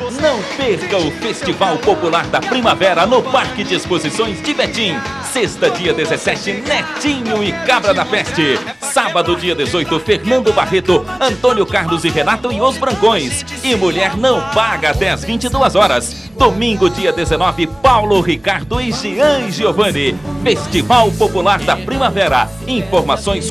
Não perca o Festival Popular da Primavera no Parque de Exposições de Betim. Sexta, dia 17, Netinho e Cabra da Peste. Sábado, dia 18, Fernando Barreto, Antônio Carlos e Renato e os Brancões. E Mulher Não Paga até as 22 horas. Domingo, dia 19, Paulo Ricardo e Jean Giovanni. Festival Popular da Primavera. Informações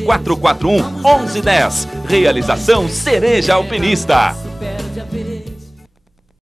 441 1110. Realização Cereja Alpinista.